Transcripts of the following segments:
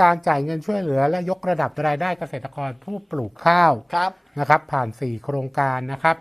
การจ่ายเงินช่วยเหลือและยกระดับรายได้เกษตรกรผู้ปลูกข้าวครับ นะครับ ผ่าน 4 โครงการนะครับ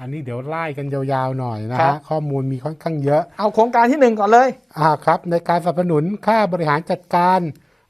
อันนี้เดี๋ยวไล่กันยาวๆหน่อยนะครัฮะบ ข้อมูลมีค่อนข้างเยอะเอาโครงการที่หนึ่งก่อนเลย อ่าครับ ในการสนับสนุนค่าบริหารจัดการ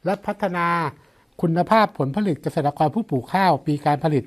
และพัฒนาคุณภาพผลผลิตเกษตรกรผู้ปลูกข้าว ปีการผลิต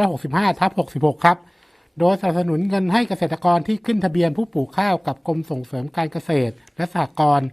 2565ทับ66 ครับ โดยสนับสนุนเงินให้เกษตรกรที่ขึ้นทะเบียนผู้ปลูกข้าวกับกรมส่งเสริมการเกษตร และสหกรณ์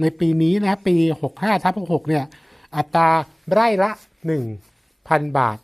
ในปีนี้นะครับปี 65ทับ66เนี่ยอัตราไร่ละ 1,000 บาท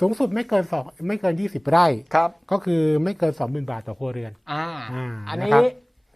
สูงสุดไม่เกินสองไม่เกิน 20 ไร่ครับ ก็คือไม่เกิน 20,000 บาทต่อครัวเรือน อ่าอ่าอันนะนี้ครับ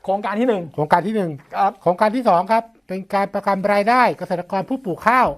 โครงการที่หนึ่งโครงการที่หนึ่งครับ โครงการที่สองครับ เป็นการประกันรายได้เกษตรกรผู้ปลูกข้าว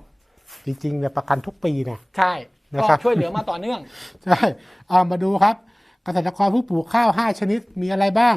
จริงๆเนี่ยประกันทุกปีนะ ใช่นะก็ครับ ช่วยเหลือมาต่อเนื่อง ใช่เอามาดูครับ เกษตรกรผู้ปลูกข้าว 5 ชนิดมีอะไรบ้าง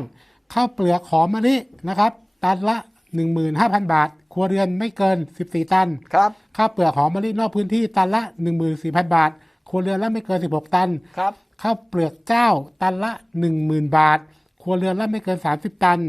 ข้าวเปลือกหอมมะลินะครับ ตันละ 15,000 บาท ครัวเรือนไม่เกิน 14 ตัน ครับ ข้าวเปลือกหอมมะลินอกพื้นที่ตันละ 14,000 บาท ครัวเรือนละไม่เกิน 16 ตัน ครับ ข้าวเปลือกเจ้าตันละ 10,000 บาท ครัวเรือนละไม่เกิน 30 ตัน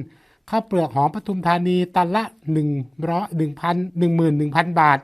ข้าวเปลือกหอมปทุมธานีตันละ1ร้อย1,000 11,000 บาท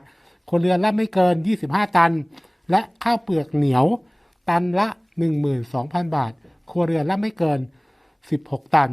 ครัวเรือนละไม่เกิน 25 ตัน และข้าวเปลือกเหนียว ตันละ 12,000 บาท ครัวเรือนละไม่เกิน 16 ตัน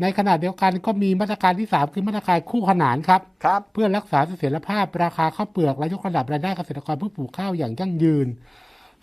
ในขณะเดียวกันก็มีมาตรการที่ 3 คือมาตรการคู่ขนานครับครับ เพื่อรักษาเสถียรภาพราคาข้าวเปลือกและยกระดับรายได้เกษตรกรผู้ปลูกข้าวอย่างยั่งยืน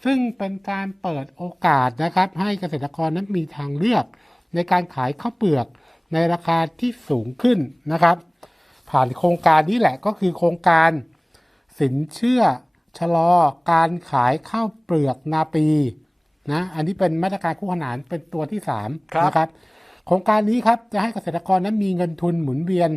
ซึ่งเป็นการเปิดโอกาสนะครับ ให้เกษตรกรนั้นมีทางเลือก ในการขายข้าวเปลือกในราคาที่สูงขึ้นนะครับ ผ่านโครงการนี้แหละก็คือโครงการ สินเชื่อชะลอการขายข้าวเปลือกนาปีนะอันนี้เป็นมาตรการคู่ขนานเป็นตัวที่3ครับนะครับ โครงการนี้ครับจะให้เกษตรกรนั้นมีเงินทุนหมุนเวียน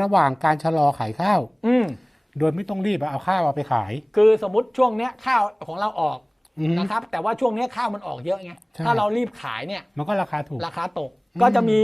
ระหว่างการชะลอขายข้าว อืมโดยไม่ต้องรีบเอาข้าวเอาไปขาย คือสมมติช่วงเนี้ยข้าวของเราออกอือฮึนะครับ แต่ว่าช่วงเนี้ยข้าวมันออกเยอะไงใช่ ถ้าเรารีบขายเนี่ย มันก็ราคาถูก ราคาตกอืมก็จะมี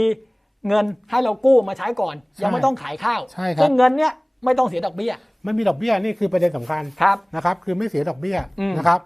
เงินให้เรากู้มาใช้ก่อนใช่ยังไม่ต้องขายข้าวใช่ครับ ซึ่งเงินเนี้ยไม่ต้องเสียดอกเบี้ยไม่มีดอกเบี้ยนี่คือประเด็นสำคัญครับ นะครับ คือไม่เสียดอกเบี้ยอืม นะครับ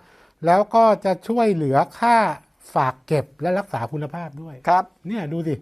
แล้วก็จะช่วยเหลือค่า ฝากเก็บและรักษาคุณภาพด้วยครับ เนี่ยดูสิ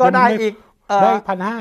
ก็ได้อีกได้พันห้า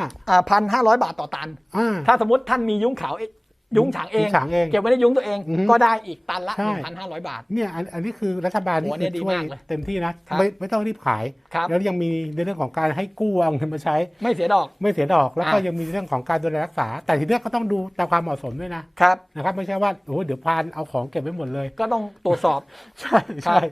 พันห้าร้อยบาทต่อตันอ่าถ้าสมมติท่านมียุ้งขาวเอง ยุ้งฉางเองยุ้งฉางเอง เก็บไว้ในยุ้งตัวเองอือฮึก็ได้อีกตันละใช่1,500 บาท เนี่ยอันอันนี้คือรัฐบาลนี่โอ้คืเนี่อยดีช่วยมากเลยเต็มที่นะครับไม่ไม่ต้องรีบขายครับแล้วยังมีในเรื่องของการให้กู้เอาเงินมาใช้ ไม่เสียดอก ไม่เสียดอก แล้วก็อะยังมีเรื่องของการดูแลรักษา แต่ทีเนี้ยก็ต้องดูตามความเหมาะสมด้วยนะ ครับ นะครับไม่ใช่ว่าโอ้โหเดี๋ยวพานเอาของเก็บไว้หมดเลย ก็ต้องตรวจสอบ ใช่ครัใช่บ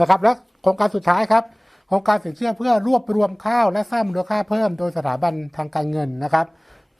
นะครับ แล้วโครงการสุดท้ายครับโครงการสินเชื่อเพื่อรวบรวมข้าวและสร้างมูลค่าเพิ่มโดยสถาบันทางการเงินนะครับ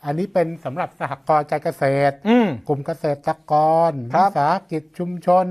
อันนี้เป็นสำหรับสหกรณ์การเกษตรอืมกลุ่มเกษตรกรครัวิบสาหกิจชุมชน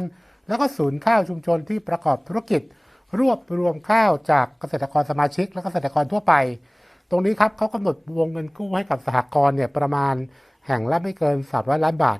แล้วก็ศูนย์ข้าวชุมชนที่ประกอบธุรกิจ รวบรวมข้าวจากเกษตรกรสมาชิก และเกษตรกรทั่วไป ตรงนี้ครับเขากำหนดวงเงินกู้ให้กับสหกรณ์เนี่ยประมาณแห่งละไม่เกิน300ล้านบาท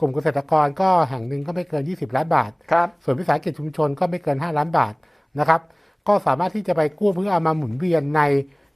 กลุ่มเกษตรกรก็แห่งหนึ่งก็ไม่เกิน 20 ล้านบาทครับส่วนวิสาหกิจชุมชนก็ไม่เกิน 5 ล้านบาทนะครับ ก็สามารถที่จะไปกู้เพื่อเอามาหมุนเวียนใน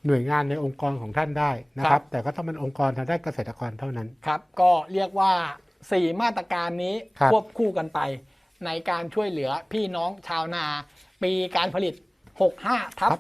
หน่วยงานในองค์กรของท่านได้นะคครัรับบแต่ก็ต้องเป็นองค์กรทางด้านเกษตรกรเท่านั้นครับ ก็เรียกว่า 4 มาตรการนี้ครับควบคู่กันไป ในการช่วยเหลือพี่น้องชาวนา ปีการผลิต 65ทับ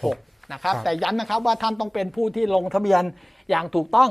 66 นะครับ แต่ย้ำนะครับว่าท่านต้องเป็นผู้ที่ลงทะเบียนอย่างถูกต้อง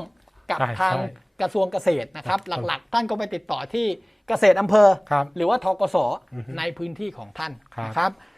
กับใช่ทางใช่กระทรวงเกษตรนะครับครับ หลักๆ ท่านก็ไปติดต่อที่เกษตรอำเภอครับหรือว่าทกสอือฮึในพื้นที่ของท่านครับนะครับ